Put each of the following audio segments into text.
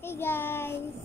Hey guys!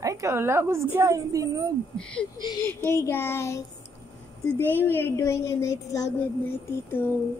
Ay, ikaw lang. Husga, hindi ngog. Hey guys! Today we are doing a night vlog with my tito.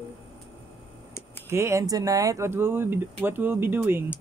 Okay, and tonight, what will we be, what will be doing?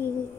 We will,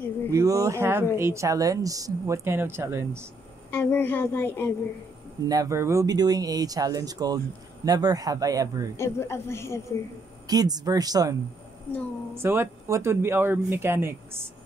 ever We will have ever, a challenge. What kind of challenge? Ever have I ever. Never. We'll be doing a challenge called Never Have I Ever. Ever have I ever. Kids version. No. So what what would be our mechanics?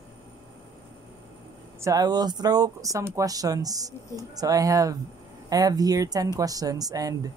So I will throw some questions. Okay. So I have I have here 10 questions and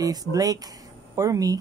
if Blake or me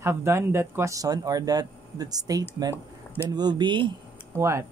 have done that question or that that statement, then we'll be what?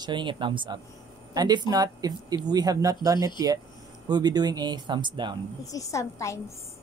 Showing a thumbs up. And if not, if if we have not done it yet, we'll be doing a thumbs down. This is sometimes.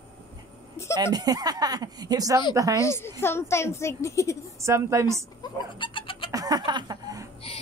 And if sometimes Sometimes like this. sometimes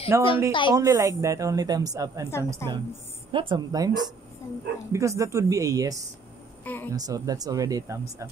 no only Sometimes. only like that. Only thumbs up and thumbs down. Not sometimes. Sometimes. because that would be a yes. Uh, No, so that's already a thumbs up.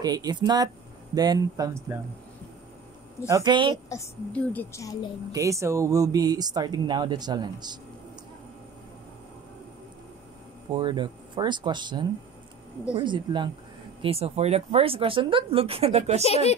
Okay. If not then thumbs down. Just Okay. Let us do the challenge. okay so we'll be starting now the challenge. For the first question where is it lang? Okay so for the first question don't look at the question.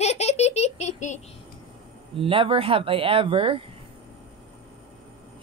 Never have i ever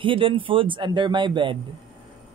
hidden foods under my bed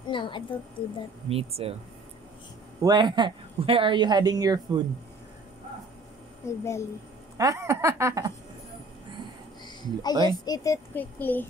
no, I don't do that. Me too. Where where are you hiding your food? My belly. I just eat it quickly.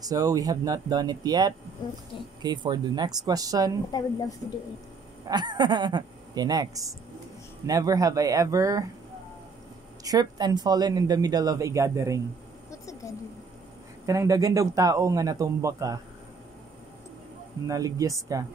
So we have not done it yet. Okay. Okay, for the next question. But I would love to do it. okay, next. Never have I ever tripped and fallen in the middle of a gathering. What's a gathering? Kanang dagan daw tao nga natumba ka. Naligyas ka.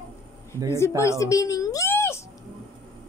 Dagang Is it supposed to tao. be in English?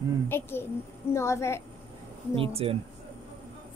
Mm, Okay, no, ever. No. Me too.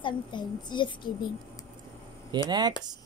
Sometimes. Just kidding. Okay, next.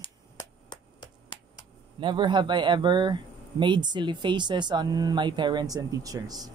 Never have I ever made silly faces on my parents and teachers.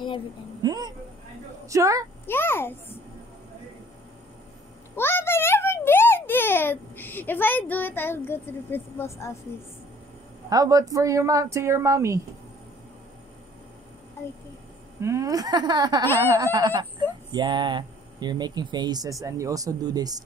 I never done. Hmm? Sure? Yes. It. If I do it, I'll go to the principal's office. How about for your mom to your mommy? Okay. Hmm? yeah, you're making faces and you also do this.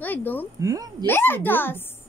No, I don't. Hmm? Yes, Bella you did. does.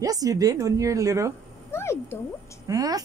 Yes, you did when you're little. No, I don't. Hmm?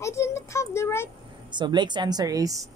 I did not have the right. So Blake's answer is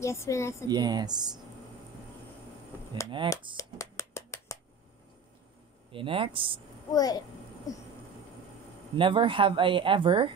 Yes, I said yes. Okay, next. Okay, next. What? Never have I ever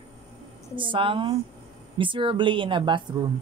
sung miserably in a bathroom.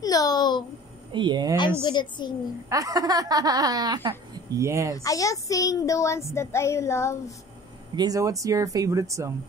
No. Yes. I'm good at singing. yes. I just sing the ones that I love. Okay, so what's your favorite song?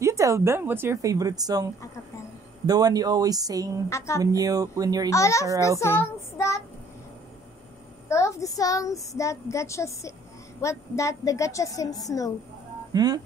You tell them what's your favorite song. A cappella. The one you always sing A cap- when you when you're in All your of the karaoke. songs that all of the songs that Gacha Si- what that the Gacha Sims know. Hmm?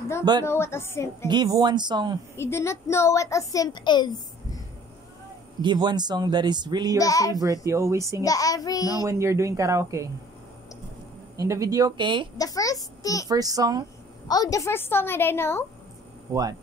You don't But know what a simp is. Give one song. You do not know what a simp is. Give one song that is really your The favorite. You always sing The it every no, when you're doing karaoke. In the video, okay? the first The thing first song, oh the first song that I know what?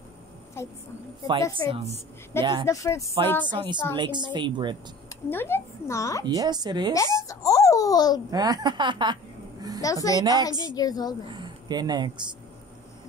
fight song. That's Fight the first, song. That is Yeah. the first song. Fight I song is saw in Blake's favorite. No, that's not. Yes, it is. That is old. That's Okay, like next. hundred years old now. Okay, next.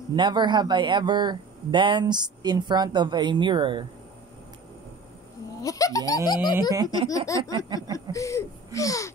Never have I ever danced in front of a mirror. Yeah.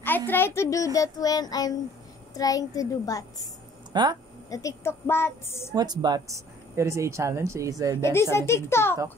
I try to do that when I'm trying to do bats. huh? The TikTok bats. What's butts? It is a challenge. It is a dance is a in TikTok.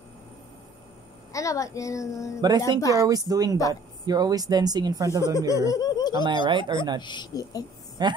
Ano ba? Ano, But I think you're always doing that. You're always dancing in front of a mirror. Am I right or not? Yes.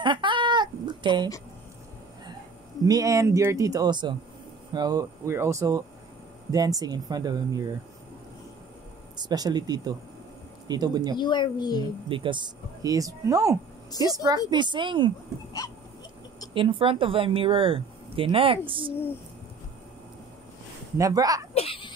okay. Me and your tito also. Well, we're also dancing in front of a mirror. Especially Tito. Tito Bunyok. You are weird. Mm-hmm. Because he is... No! He's practicing! In front of a mirror. Okay, next. Mm-hmm. Never...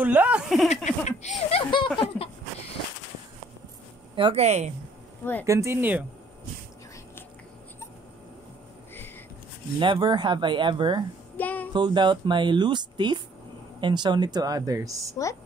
Lang! okay, What? continue. Never have I ever Yeah. pulled out my loose teeth and shown it to others. What?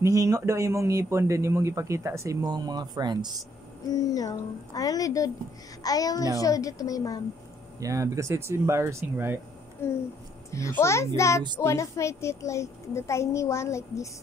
Nihingo daw imong ngipon din imong gipakita sa imong mga friends. No. I only did. I only No. showed it to my mom. Yeah, because it's embarrassing, right? Mm. When you're Was that loose one teeth. of my teeth, like the tiny one, like this,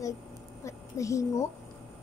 like what, nahingo?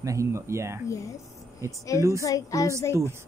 Nahingo, yeah. Yes. It's It's loose, like- I loose was like- tooth.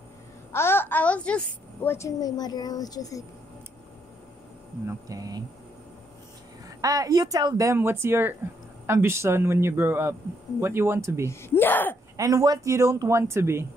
Uh, I was just watching my mother. I was just like, Okay. Uh, you tell them what's your ambition when you grow up. What you want to be. no. And what you don't want to be.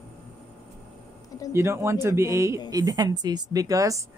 Don't You don't want to be a, a dentist because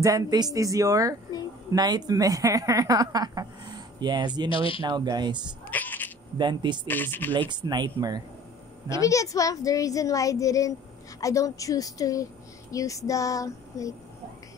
dentist is your nightmare. yes, you know it now, guys. Dentist is Blake's nightmare. No? Maybe that's one of the reason why I didn't. I don't choose to use the like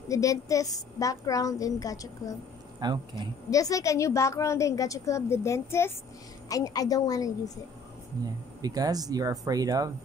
the dentist background in Gacha Club. Okay. Just like a new background in Gacha Club, the dentist, I I don't want to use it. Yeah. Because you're afraid of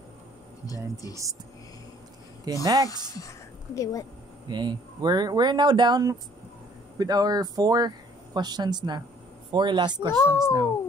dentist. Okay, next. Okay, what? Okay. We're we're now down with our four questions now. Four last questions now.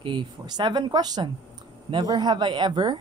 Okay, for seven question. Never have I ever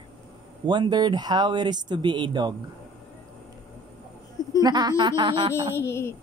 wondered how it is to be a dog.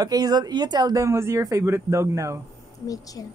Okay, so you tell them who's your favorite dog now. Mitchell.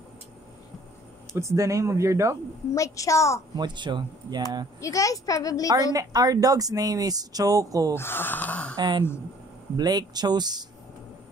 What's the name of your dog? Mitchell. Mocho. Yeah. You guys probably Our na- our dog's name is Choco, and Blake chose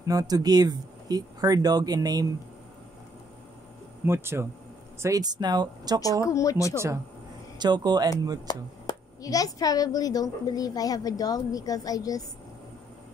no to give her dog a name Mucho. So it's now Choco, Choco Mucho. Mucho. Choco and Mucho. You guys probably don't believe I have a dog because I just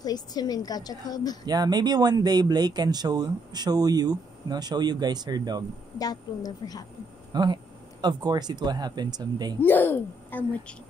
placed him in Gacha Club. Yeah, maybe one day Blake can show show you, no, show you guys her dog. That will never happen. Okay. Of course it will happen someday. No, I'm watching.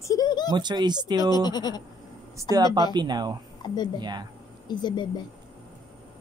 Mucho is still still a bebe. puppy now. a bebe. Yeah. Is a bebe.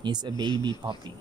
Is a baby puppy.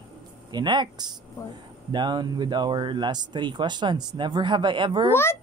Okay, next. What? Down with our last three questions. Never have I ever What?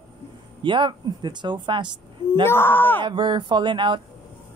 Yep, that's so fast. No! Never have I ever fallen out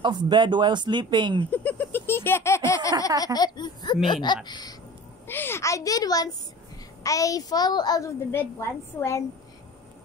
of bed while sleeping. yes. May not. I did once. I fell out of the bed once when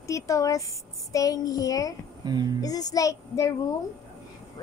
Tito was staying here. Mm. This is like the room.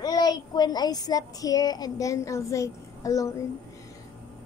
Like when I slept here and then I was like alone.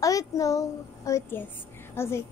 Oh wait, no. Oh wait, yes. I was like,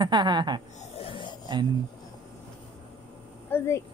and I was like,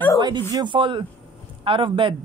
and why did you fall out of bed?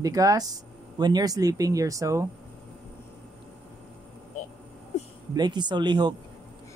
Because when you're sleeping, you're so Blake is so hooked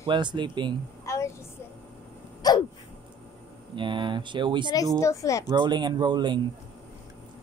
while sleeping. I was just like, Yeah, she always but do still slept. rolling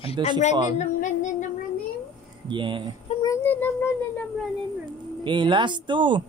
and I'm she running, fall. I'm running, I'm running. Yeah. I'm running, I'm running, I'm running, running. Okay, last two.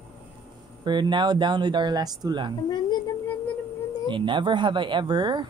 We're now down with our last two lang. I'm running, I'm running, I'm running. Okay, never have I ever.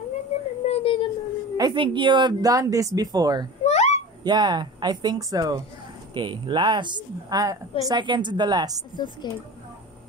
I'm running, I'm running, I'm running. I think you have done this before. What? Yeah, I think so. Okay, last. Uh, second to the last. I'm so scared.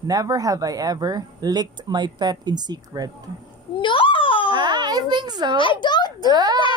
Never have I ever licked my pet in secret. No! Ah, I think so. I don't do Ah. that!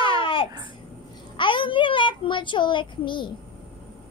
I only let Mucho lick me.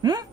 Hmm?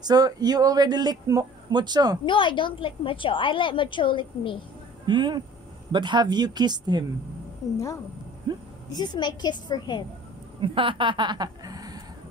So, you already licked mo- Mucho. No, I don't lick Mucho. I let Mucho lick me. Hmm? But have you kissed him? No. Hmm? This is my kiss for him.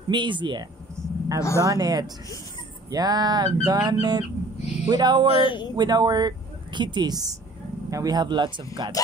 Me yeah. I've done it. Yeah, I've done it with our with our kitties. And we have lots of cats.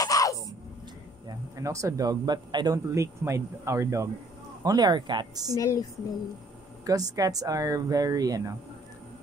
Yeah, and also dog, but I don't lick my our dog. Only our cats. Smelly, smelly. Because cats are very, you know,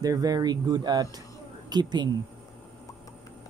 they're very good at keeping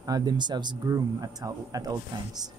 uh, themselves groomed at all, at all times.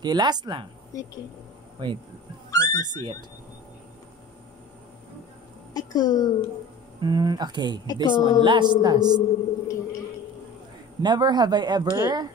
Okay, last lang. Okay. Wait, let me see it. Echo. Mm, okay, Echo. this one. Last, last. Okay, okay. Never have I ever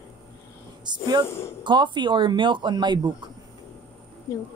spilled coffee or milk on my book. No.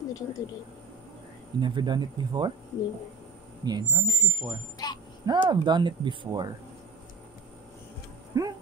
No, don't do that. You never done it before? No. Yeah, I've done it before. No, I've done it before. Hmm?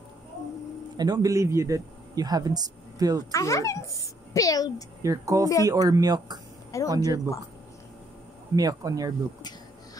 I don't believe you that you haven't spilled I your, haven't spilled. your coffee Milk. or milk on your book. Milk on your book.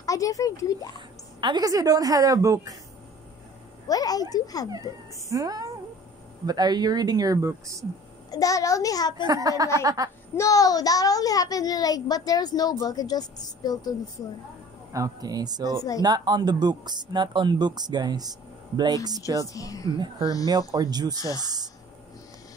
I never do that. Ah, because you don't have a book. Well, I do have books. Hmm? But are you reading your books? That only happens when like no, that only happens when like but there's no book. It just spilled on the floor. Okay, so like- not on the books, not on books, guys. Blake Just spilled her milk or juices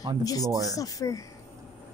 on the Just floor. to suffer.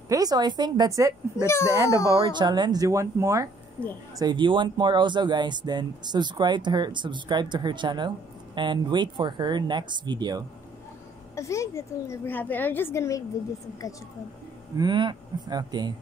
Okay, so I think that's it. That's the end of our No. challenge. You want more? Yeah. So if you want more also guys, then subscribe to her subscribe to her channel and wait for her next video. I feel like that will never happen. I'm just gonna make videos of Gacha Club. Mm, okay.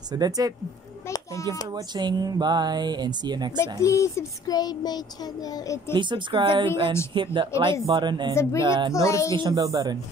So that's it. Bye, Thank you for watching. Bye and see you next But time. please subscribe my channel. It is Please subscribe and hit the like button and the notification bell button.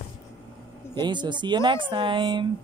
Okay, so see you next time.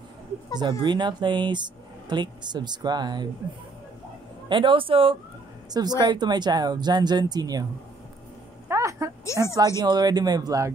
Zhabrina Playz. Click subscribe. And also, subscribe to my channel, Jan Jan Tino. I'm plugging already my vlog.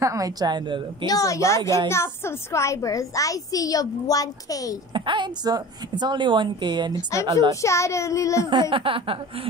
my channel. Okay, No, so you bye have guys. enough subscribers. I see you have 1k. it's, so, it's only 1k and it's not I'm a so lot. sad I only live like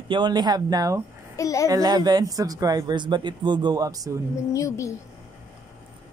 you only have now 11. 11 subscribers, but it will go up I'm a soon. newbie.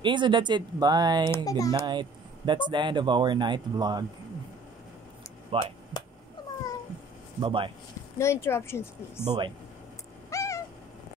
Okay, so that's it. Bye. Good Bye-bye. night. That's the end of our night vlog. Bye. Bye-bye. Bye bye. No interruptions, please. Bye bye.